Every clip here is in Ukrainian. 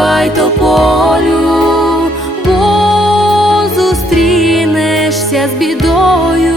рубай тополю, бо зустрінешся з бідою.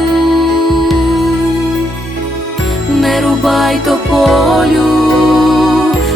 Не рубай тополю,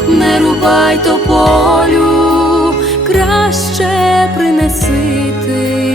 не рубай тополю, краще принеси ти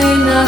трави на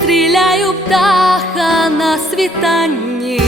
стріляю птаха на світанні.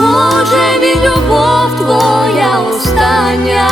Може, він любов твоя остання,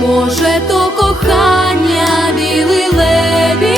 може, то кохання білий лебідь,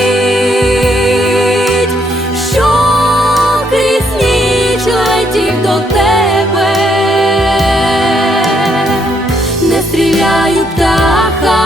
що крізь ніч летів до тебе не стріляю птаха,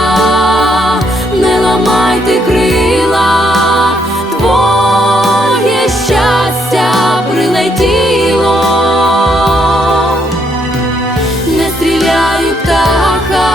майте крила, твоє щастя прилетіло, не стріляю птаха,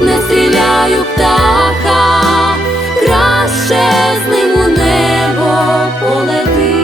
не стріляю птаха, краще з ним у небо полети,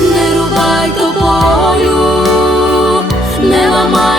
не рубай тополю, не ламай.